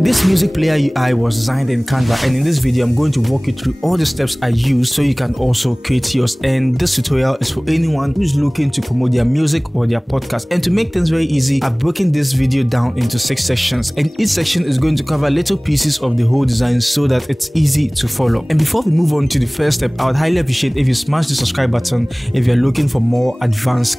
This music player UI was designed in Canva and in this video I'm going to walk you through all the steps I use so you can also create yours and this tutorial is for anyone who's looking to promote their music or their podcast and to make things very easy I've broken this video down into six sections and each section is going to cover little pieces of the whole design so that it's easy to follow. And before we move on to the first step I would highly appreciate if you smash the subscribe button if you're looking for more advanced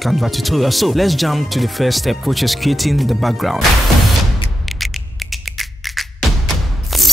Canva tutorials. So let's jump to the first step which is creating the background.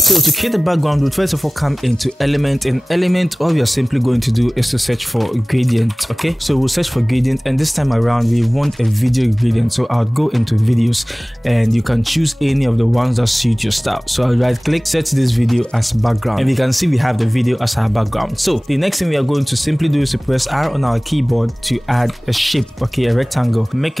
So to create the background, we'll first of all come into element. In element, all we are simply going to do is to search for gradient. Okay, so we'll search for gradient, and this time around we want a video gradient. So I'll go into videos, and you can choose any of the ones that suit your style. So I'll right click, set this video as background, and you can see we have the video as our background. So the next thing we are going to simply do is to press R on our keyboard to add a shape. Okay, a rectangle. Make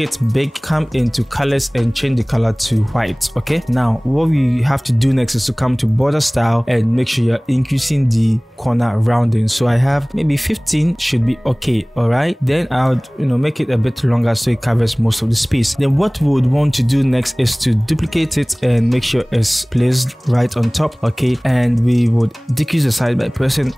it big. Come into colors and change the color to white. Okay. Now what we have to do next is to come to border style and make sure you're increasing the corner rounding. So i have maybe 15 should be okay all right then i would you know make it a bit longer so it covers most of the space. Then what we would want to do next is to duplicate it and make sure it's placed right on top okay? And we would decrease the size by pressing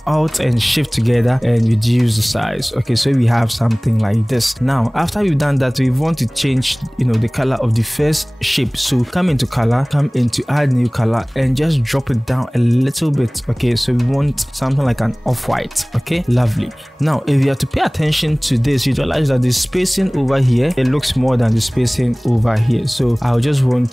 alt and shift together and reduce the size okay? So we have something like this. Now after we've done that we want to change you know the color of the first shape. So come into color come into add new color and just drop it down a little bit okay? So we want something like an off-white okay? Lovely. Now if you have to pay attention to this you realize that the spacing over here it looks more than the spacing over here. So i'll just want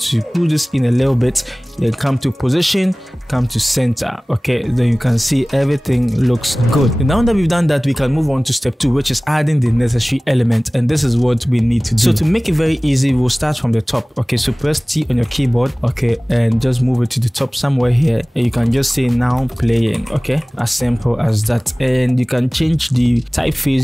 to pull this in a little bit then come to position come to center okay? Then you can see everything looks good. Now that we've done that we can move on to step two which is adding the necessary element. And this is what we need to do. so to make it very easy we'll start from the top okay? So press t on your keyboard okay? And just move it to the top somewhere here. And you can just say now playing okay? As simple as that. And you can change the typeface.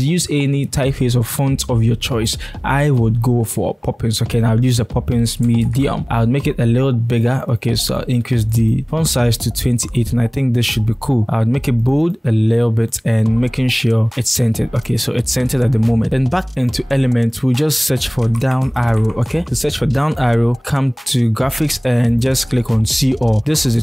Use any typeface or font of your choice. I would go for poppins okay? And i'll use the poppins medium. I'll make it a little bigger okay so I'll uh, increase the font size to 28 and i think this should be cool. I would make it bold a little bit and making sure it's centered. Okay so it's centered at the moment. Then back into element we'll just search for down arrow okay? To search for down arrow come to graphics and just click on see all this is the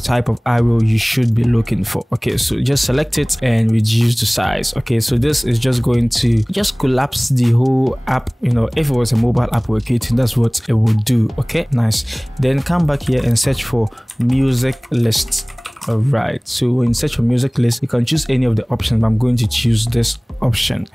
type of arrow you should be looking for okay? So just select it and reduce the size okay? So this is just going to just collapse the whole app. You know if it was a mobile app creating that's what it would do okay? Nice. Then come back here and search for music list all right so you search for music list you can choose any of the options. But i'm going to choose this option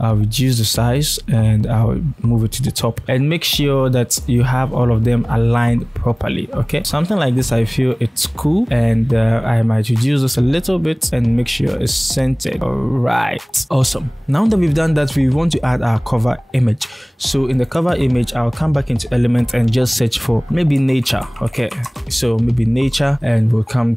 I'll reduce the size and I'll move it to the top. And make sure that you have all of them aligned properly okay? Something like this I feel it's cool and uh, I might reduce this a little bit and make sure it's centered. All right awesome. Now that we've done that we want to add our cover image. So in the cover image I'll come back into element and just search for maybe nature okay? So maybe nature and we'll come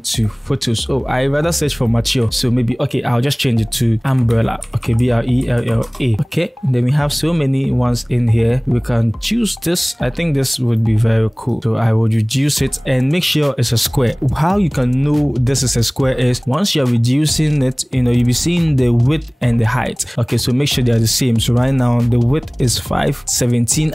to photos. Oh I rather search for mature. So maybe okay I'll just change it to umbrella okay? B-R-E-L-L a. Okay then we have so many ones in here. We can choose this. I think this would be very cool. So i will reduce it and make sure it's a square. How you can know this is a square is once you're reducing it you know you'll be seeing the width and the height. Okay so make sure they're the same. So right now the width is 517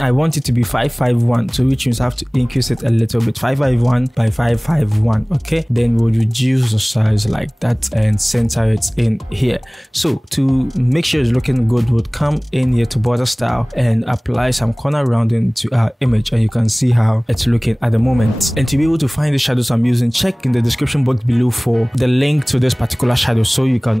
i want it to be 551 so which means i have to increase it a little bit. 551 by 551 okay then we'll reduce the size like that and center it in here. So to make sure it's looking good would come in here to border style and apply some corner rounding to our image and you can see how it's looking at the moment. And to be able to find the shadows i'm using check in the description box below for the link to this particular shadow so you can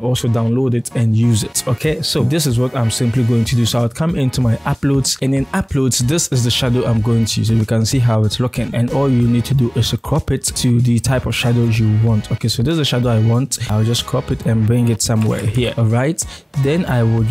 also download it and use it okay? So this is what i'm simply going to do. So i'll come into my uploads and in uploads this is the shadow i'm going to use. So you can see how it's looking. And all you need to do is to crop it to the type of shadows you want okay? So this is the shadow i want. I'll just crop it and bring it somewhere here all right then i would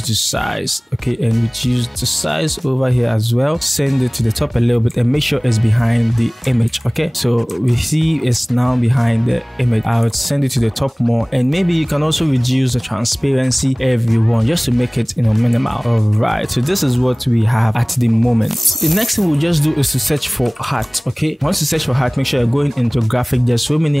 reduce the size okay? And we choose the size over here as well. Send it to the top a little bit and make sure it's behind the image okay? So we see it's now behind the image. I would send it to the top more and maybe you can also reduce the transparency if you want just to make it you know minimal. All right so this is what we have at the moment. The next thing we'll just do is to search for hat okay? Once you search for hat make sure you're going into graphic. There's so many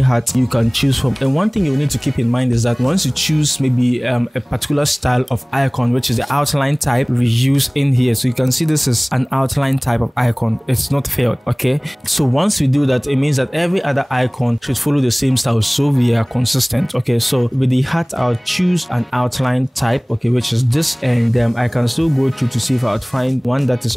hats you can choose from. And one thing you need to keep in mind is that once you choose maybe um, a particular style of icon which is the outline type we use in here. So you can see this is an outline type of icon. It's not filled okay? So once we do that it means that every other icon should follow the same style so we are consistent okay? So with the hat i'll choose an outline type okay which is this and um, i can still go through to see if i would find one that is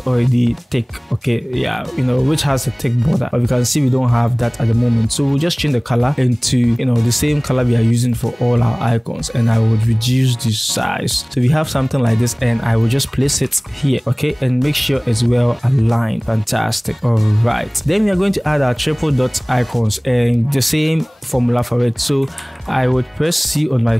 already thick okay? Yeah you know which has a thick border. But we can see we don't have that at the moment. So we'll just change the color into you know the same color we are using for all our icons and i would reduce the size. So we have something like this and i will just place it here okay? And make sure it's well aligned. Fantastic. All right then we are going to add our triple dot icons and the same formula for it. So I would press C on my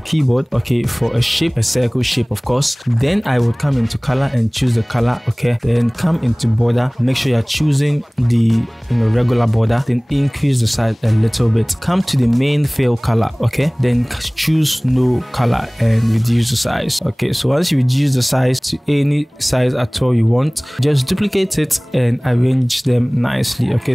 keyboard, okay, for a shape, a circle shape, of course. Then I would come into color and choose the color, okay. Then come into border, make sure you're choosing the you know regular border, then increase the size a little bit. Come to the main fill color, okay. Then choose no color and reduce the size, okay. So once you reduce the size to any size at all you want, just duplicate it and arrange them nicely, okay.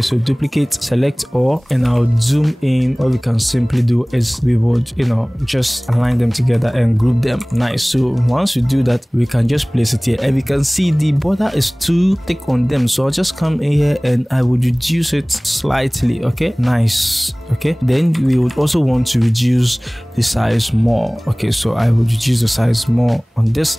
So duplicate, select all, and I'll zoom in. What we can simply do is we would you know just align them together and group them nice. So once you do that we can just place it here. And we can see the border is too thick on them. So i'll just come in here and i would reduce it slightly okay? Nice okay? Then we would also want to reduce size more. Okay so i would reduce the size more on this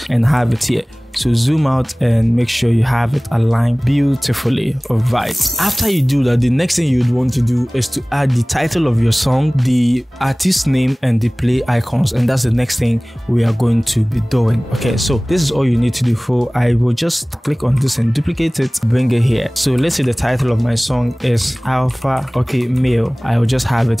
and have it here. So zoom out and make sure you have it aligned beautifully. All right after you do that the next thing you'd want to do is to add the title of your song the artist name and the play icons. And that's the next thing we are going to be doing. Okay so this is all you need to do for i will just click on this and duplicate it bring it here. So let's say the title of my song is alpha okay male. I will just have it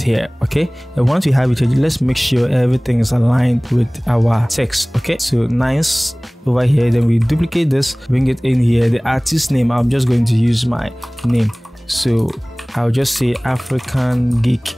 here okay? And once we have it here let's make sure everything is aligned with our text okay? So nice. Over here then we duplicate this bring it in here. The artist name i'm just going to use my name. So i'll just say african geek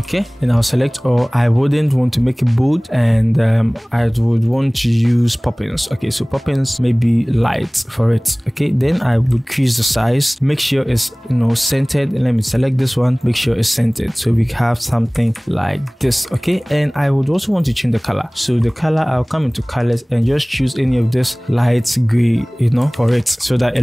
okay and i'll select all i wouldn't want to make it bold and um, i would want to use poppins. Okay so poppins maybe light for it. Okay then i would increase the size. Make sure it's you know centered let me select this one. Make sure it's centered so we have something like this. Okay and i would also want to change the color. So the color i'll come into colors and just choose any of this light gray you know for it so that it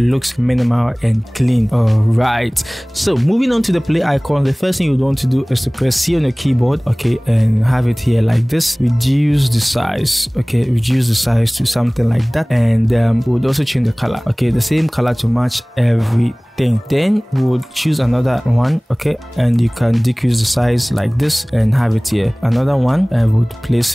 looks minimal and clean. All right so moving on to the play icon the first thing you want to do is to press C on your keyboard okay and have it here like this. Reduce the size okay reduce the size to something like that. And um, we would also change the color okay the same color to match every thing then we would choose another one okay and you can decrease the size like this and have it here. Another one and would place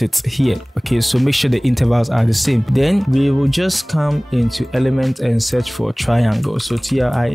it here okay so make sure the intervals are the same. Then we will just come into element and search for triangle. So t-r-i-a-n-g-l-e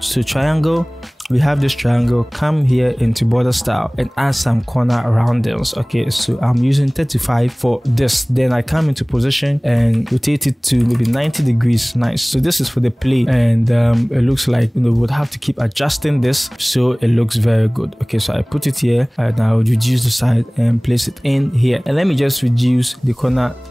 so triangle we have this triangle. Come here into border style and add some corner roundings okay so i'm using 35 for this. Then i come into position and rotate it to maybe 90 degrees. Nice. So this is for the play. And um, it looks like you know we would have to keep adjusting this so it looks very good. Okay so i put it here and i would reduce the side and place it in here. And let me just reduce the corner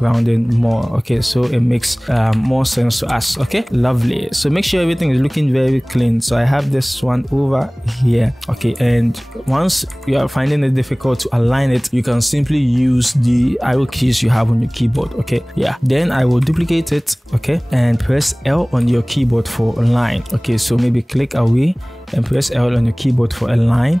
rounding more. Okay so it makes um, more sense to us. Okay lovely. So make sure everything is looking very clean. So i have this one over here. Okay and once you are finding it difficult to align it you can simply use the arrow keys you have on your keyboard okay? Yeah then i will duplicate it okay? And press l on your keyboard for align okay? So maybe click away and press L on your keyboard for a line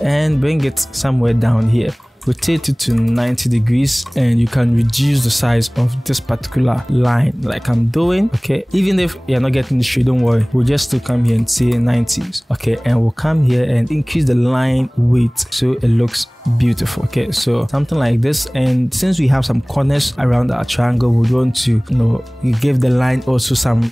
and bring it somewhere down here rotate it to 90 degrees and you can reduce the size of this particular line like I'm doing okay? Even if you're not getting the shade don't worry. We'll just still come here and say 90s okay? And we'll come here and increase the line width so it looks beautiful okay? So something like this. And since we have some corners around our triangle we want to you know give the line also some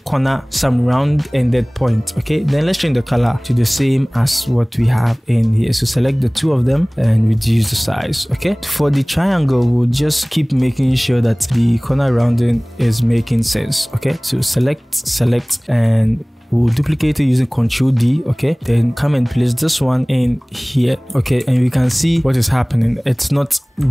corner some round ended point okay? Then let's change the color to the same as what we have in here. So select the two of them and reduce the size okay? For the triangle we'll just keep making sure that the corner rounding is making sense okay? So select select and we'll duplicate it using Control D. Okay, then come and place this one in here. Okay, and we can see what is happening. It's not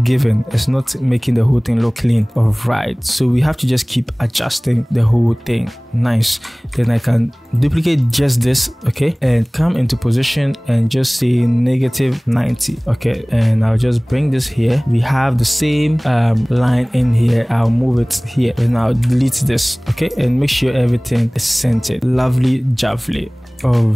given. It's not making the whole thing look clean. All right, so we have to just keep adjusting the whole thing. Nice. Then I can duplicate just this. Okay, and come into position and just say negative 90. Okay, and I'll just bring this here. We have the same um, line in here. I'll move it here and I'll delete this. Okay, and make sure everything is centered. Lovely, javely all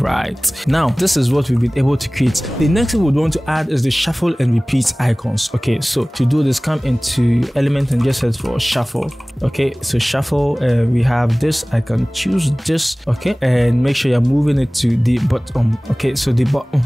right now this is what we've been able to create. The next thing we would want to add is the shuffle and repeat icons. Okay so to do this come into element and just search for shuffle. Okay so shuffle uh, we have this. I can choose this. Okay and make sure you're moving it to the bottom. Okay so the bottom.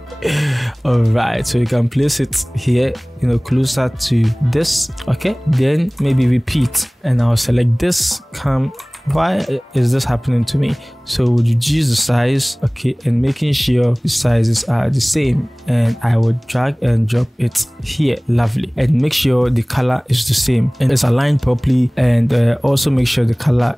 All right so you can place it here you know closer to this. Okay then maybe repeat. And i'll select this. Come why is this happening to me? So would reduce the size okay and making sure the sizes are the same? And i would drag and drop it here lovely. And make sure the color is the same and it's aligned properly. And uh, also make sure the color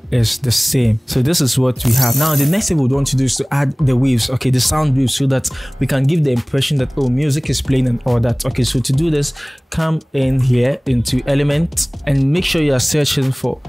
is the same. So this is what we have. Now the next thing we want to do is to add the waves okay the sound waves so that we can give the impression that oh music is playing and all that. Okay so to do this come in here into element and make sure you are searching for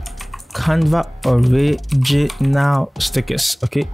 canva original stickers okay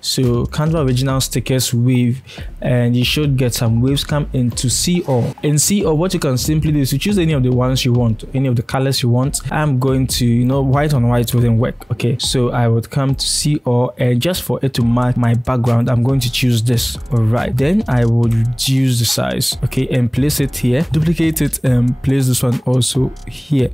so canva original stickers wave and you should get some waves come into see all in see all what you can simply do is to choose any of the ones you want any of the colors you want. I'm going to you know white on white wouldn't work okay? So i would come to see all and just for it to match my background i'm going to choose this. All right then i would reduce the size okay and place it here. Duplicate it and place this one also here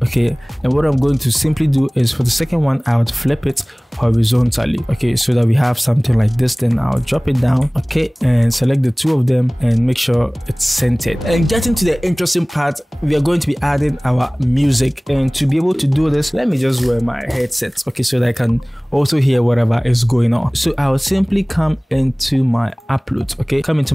okay? And what i'm going to simply do is for the second one i would flip it horizontally okay? So that we have something like this then i'll drop it down okay? And select the two of them and make sure it's centered. And getting to the interesting part we are going to be adding our music. And to be able to do this let me just wear my headset okay? So that i can also hear whatever is going on. So i'll simply come into my upload okay? Come into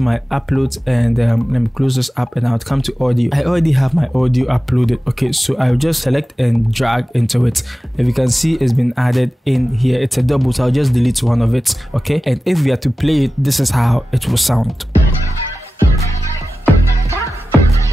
my upload and um, let me close this up and i'll come to audio. I already have my audio uploaded okay? So i'll just select and drag into it. If you can see it's been added in here. It's a double so i'll just delete one of it okay and if we are to play it this is how it will sound.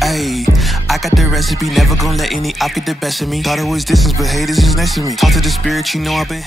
Hey, I got the recipe, never gonna let any op get the best of me. Thought it was distance, but haters is next to me. Talk to the spirit, you know I've been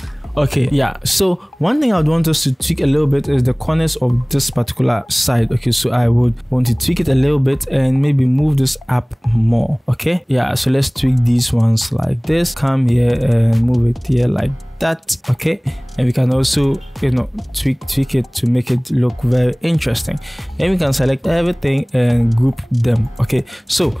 okay yeah so one thing i would want us to tweak a little bit is the corners of this particular side okay? So i would want to tweak it a little bit and maybe move this up more okay? Yeah so let's tweak these ones like this. Come here and move it here like that okay? And we can also you know tweak tweak it to make it look very interesting. And we can select everything and group them okay? So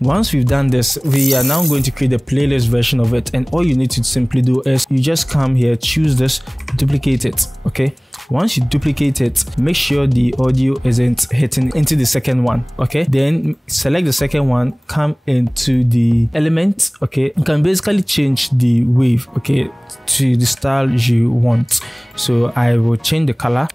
once we've done this we are now going to create a playlist version of it. And all you need to simply do is you just come here choose this duplicate it okay once you duplicate it make sure the audio isn't hitting into the second one okay? Then select the second one come into the element okay? You can basically change the wave okay to the style you want. So i will change the color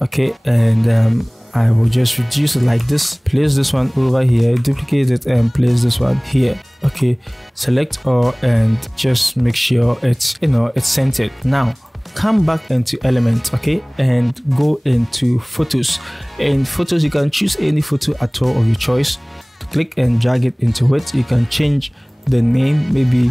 okay? And um, I will just reduce it like this. Place this one over here duplicate it and place this one here okay? Select all and just make sure it's you know it's centered. Now come back into element okay and go into photos. In photos you can choose any photo at all of your choice. To click and drag it into it you can change the name. Maybe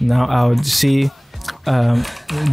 now i would say um,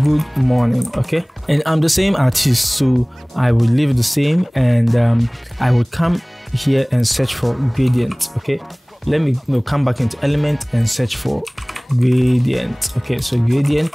good morning okay? And i'm the same artist so i would leave the same and um, i would come here and search for gradient okay? Let me know, come back into element and search for gradient okay? So gradient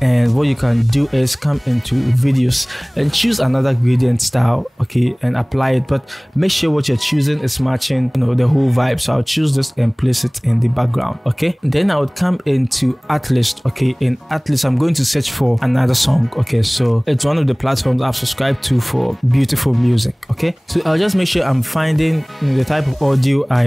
and what you can do is come into videos and choose another gradient style okay and apply it. But make sure what you're choosing is matching you know the whole vibe. So i'll choose this and place it in the background okay? Then i would come into artlist okay? In artlist i'm going to search for another song okay? So it's one of the platforms i've subscribed to for beautiful music okay? So i'll just make sure i'm finding the type of audio i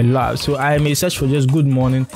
love. So i may search for just good morning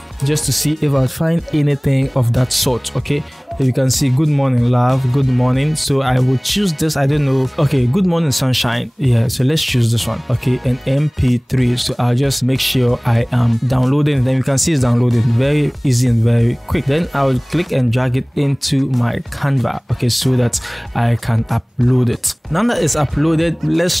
just to see if i'll find anything of that sort okay you can see good morning love. Good morning. So i will choose this. I don't know. Okay good morning sunshine. Yeah so let's choose this one. Okay and mp3 so i'll just make sure i am downloading. Then you can see it's downloaded. Very easy and very quick. Then i will click and drag it into my canva. Okay so that i can upload it. Now that it's uploaded let's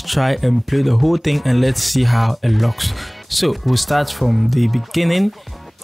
try and play the whole thing and let's see how it looks. So we'll start from the beginning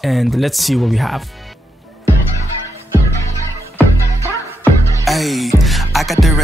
and let's see what we have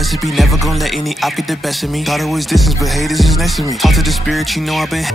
recipe, never gonna let any op get the best of me. Thought it was distance, but haters is next to me. Talk to the spirit, you know I've been.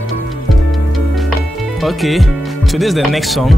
okay so this is the next song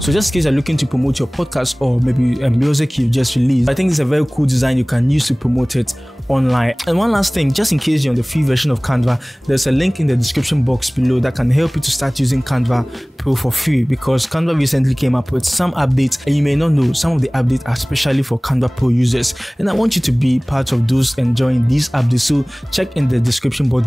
so just in case you're looking to promote your podcast or maybe a music you've just released, I think it's a very cool design you can use to promote it online. And one last thing, just in case you're on the free version of Canva, there's a link in the description box below that can help you to start using Canva Pro for free because Canva recently came up with some updates and you may not know some of the updates are especially for Canva Pro users. And I want you to be part of those enjoying these updates. So check in the description box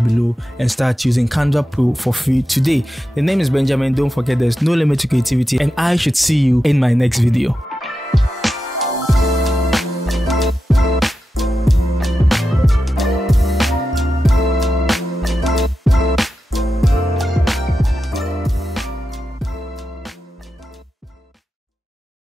below and start using Canva Pro for free today. The name is Benjamin. Don't forget there's no limit to creativity and I should see you in my next video.